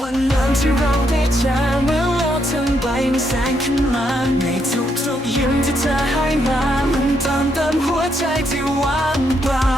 วันนั้นที่เราได้เจอเมื่อโลกทั้งใบมันแสงขึ้นมา ในทุกๆยิ้มที่เธอให้มา มันเติมเต็มหัวใจที่ว่างเปล่า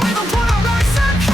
ไม่ต้องพูดอะไรสักค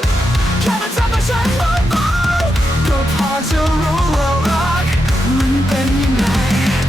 ำแค่มาทำให้ฉันเบาๆก็พอจะรู้ว่ารัก มันเป็นยังไง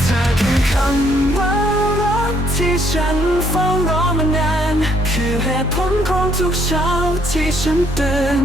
เธอคือคำว่ารักที่ฉันเฝ้ารอมานาน คือเหตุผลของทุกเช้าที่ฉันตื่น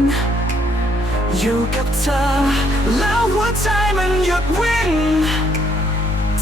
อยู่กับเธอ แล้วหัวใจมันหยุดวิ่ง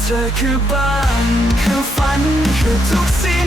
เธอคือบ้านคือฝันคือทุกสิ่ง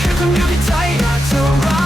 คือคนเดียวที่ใจอยากจะรั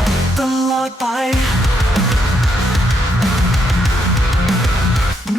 กตลอดไป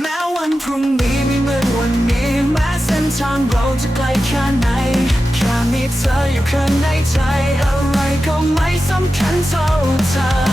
แม้วันพรุ่งนี้ไม่เหมือนวันนี้ แม้เส้นทางเราจะไกลแค่ไหนแค่มีเธออยู่ข้างในใจอะไรก็ไม่สำคัญเท่าเธอ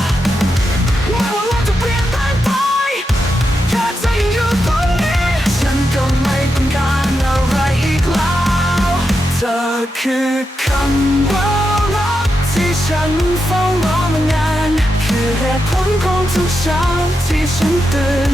คือคำว่ารักที่ฉันเฝ้ารอมานาน คือเหตุผลของทุกเช้าที่ฉันตื่น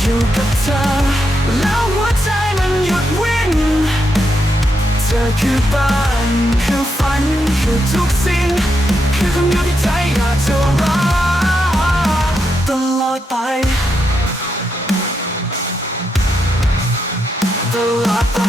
อยู่กับเธอ แล้วหัวใจมันหยุดวิ่ง เธอคือบ้านคือฝันคือทุกสิ่ง คือคนเดียวที่ใจอยากจะรักตลอดไปตลอดไป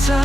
เธอ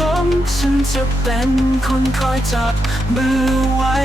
ล้มฉันจะเป็นคนคอยจับมือไว้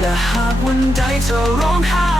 และหากวันใดเธอร้องไห้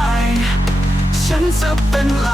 ฉันจะเป็นไหล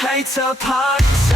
ให้เธอพักใจ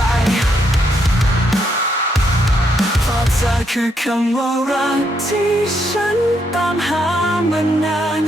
เพราะเธอคือคำว่ารักที่ฉันตามหามานาน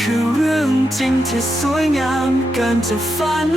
คือเรื่องจริงที่สวยงามเกินจะฝัน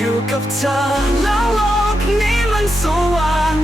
อยู่กับเธอแล้วโลกนี้มันสว่าง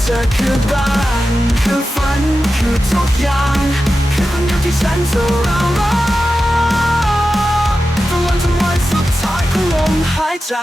เธอคือบ้านคือฝันคือทุกอย่างคือคนเดียวที่ฉันจะรอรอตลอดจนวันสุดท้ายของลมหายใจ